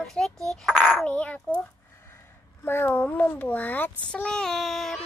channel Vicky Ini aku mau membuat slam.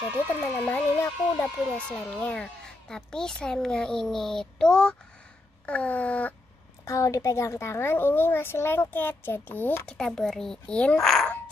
Jadi teman-teman ini aku udah punya slamnya. Tapi slamnya ini itu uh, Kalau dipegang tangan ini masih lengket. Jadi kita beriin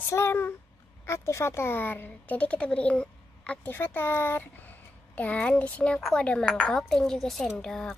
slam aktivator. Jadi kita beriin aktivator. Dan di sini aku ada mangkok dan juga sendok.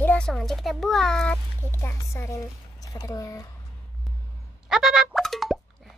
Jadi langsung aja kita buat. Kita sarin aktivatornya apa apa nah,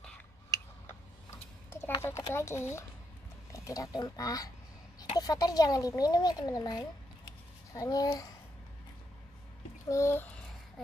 kita tutup lagi. Biar tidak tumpah. Aktivator jangan diminum ya teman-teman. Soalnya ini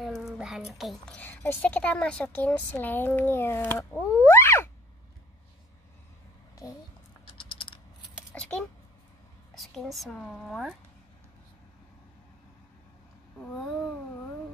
um, bahan oke okay. kita masukin slangnya. Wah! Oke. Okay. masukin. Masukin semua. Wow,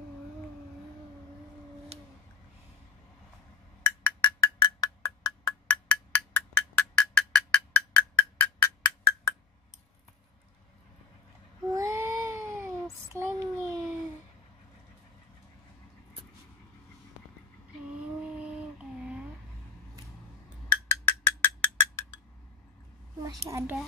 Masih ada.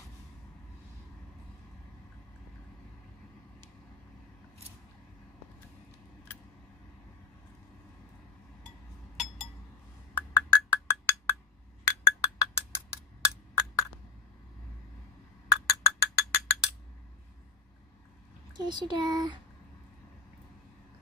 Oke sudah.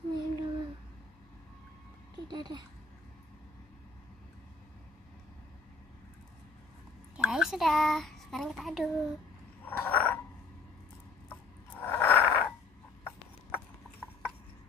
Dulu. Tidak ada. Oke sudah. Sekarang kita aduk.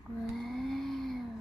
Wow.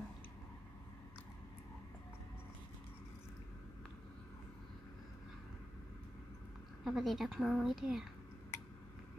Apa tidak mau itu ya?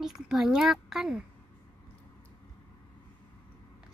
Ini kebanyakan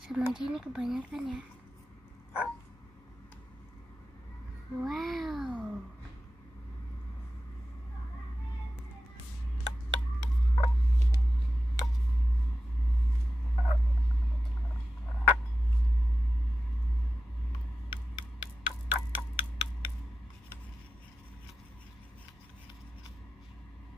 sama aja ini kebanyakan ya wow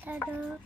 kita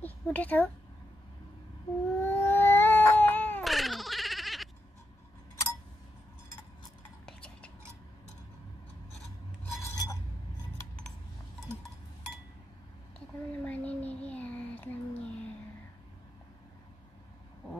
Ih, udah tahu?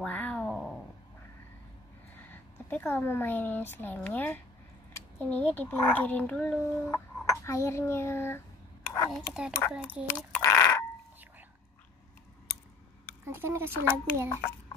Wow. Tapi kalau mau mainin slamnya ininya dipinggirin dulu airnya. Ya kita aduk lagi. Nanti kan kasih lagu ya.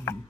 Hmm.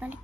dibalik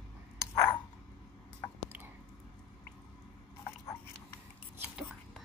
itu apa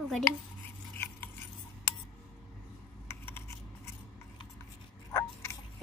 oh gading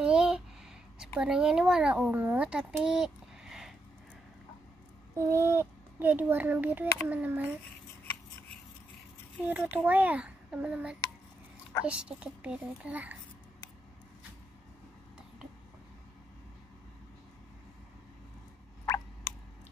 ini warnanya ini warna ungu tapi ini jadi warna biru ya teman-teman. Biru tua ya teman-teman. Ya sedikit biru itulah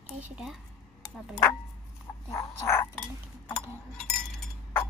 oke sudah. Nah, belum. Kita cek dulu kita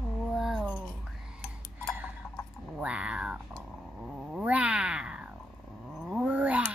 wow wow wow Wah.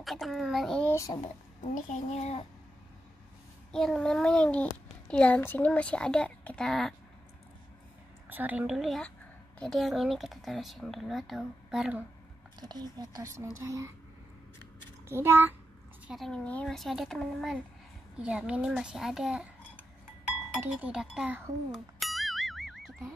Oke teman-teman ini sebut dalam sini masih ada. Kita sorin dulu ya. Jadi yang ini kita terusin dulu atau bareng. Jadi biar terusin aja ya. Tidak sekarang ini masih ada teman-teman. Di dalamnya ini masih ada. Tadi tidak tahu. Kita.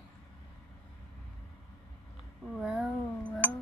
Wow wow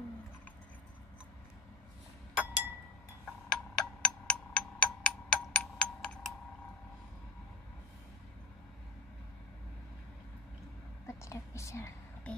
Apa tidak bisa oke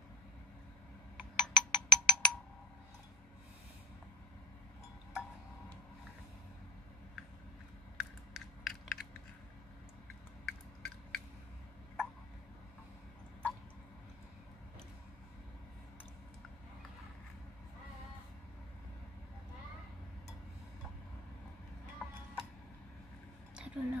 Ntar dulu.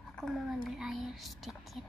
Aku mau ambil air sedikit.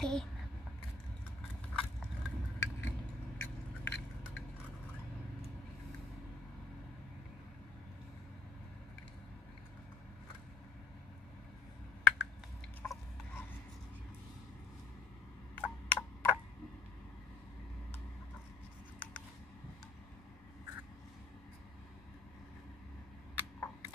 Terus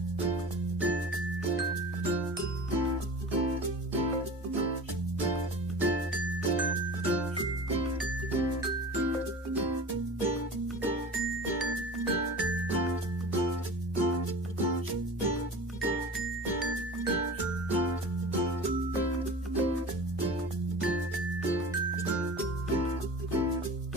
Thank you.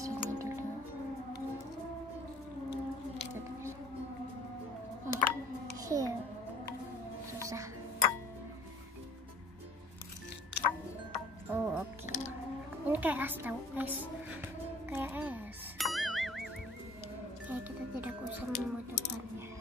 Here, susah. Oh oke. Ini kayak es tau guys, kayak es. Kayak kita tidak usah membutuhkannya.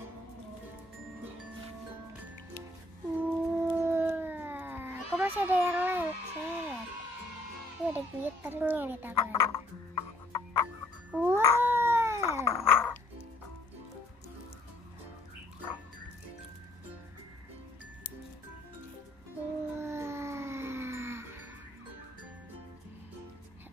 Wah, kok masih ada yang lengket? Ini ada glitternya di tangan.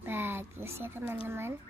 Bagus ya teman-teman.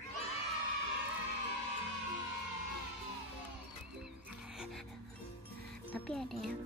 Tapi ada yang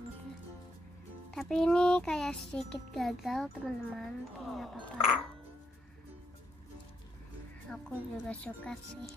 tapi ini kayak sedikit gagal teman-teman. Tapi nggak apa-apa aku juga suka sih.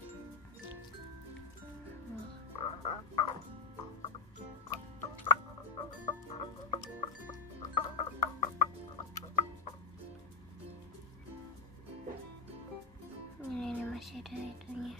Ini, ini masih ada itunya.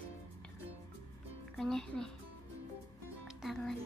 Makanya nih ke tangan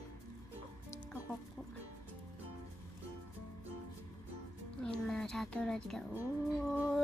ke kuku lima satu dua tiga. Wah.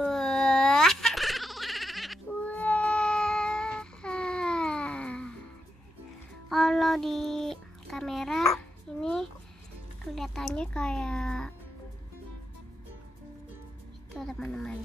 Teman-teman.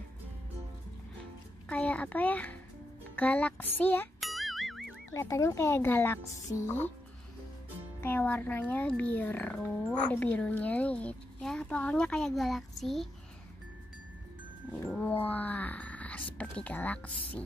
Kayak apa ya? Galaksi ya? Kelihatannya kayak galaksi. Kayak warnanya biru ada birunya gitu ya. Pokoknya kayak galaksi. Wah seperti galaksi.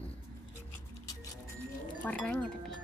Warnanya tapi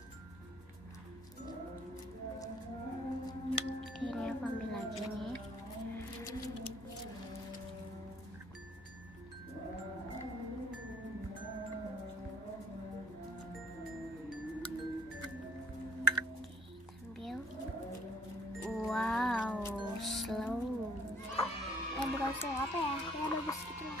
slow apa ya. Ya bagus gitu lah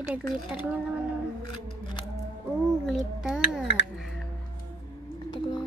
masih ada glitternya teman-teman. Uh glitter. Glitternya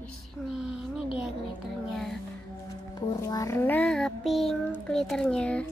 di sini. Ini dia glitternya. Berwarna pink glitternya.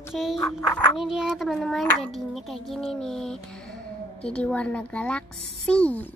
Oke ini dia teman-teman. Jadinya kayak gini nih. Jadi warna galaksi.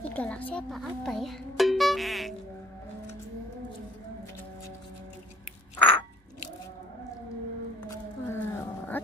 Ini galaksi apa apa ya?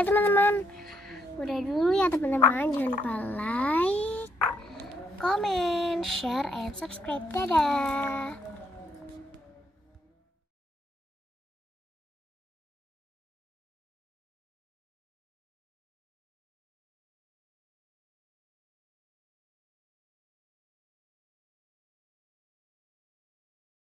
Oke teman-teman, udah dulu ya teman-teman. Jangan lupa like, comment, share, and subscribe. Dadah.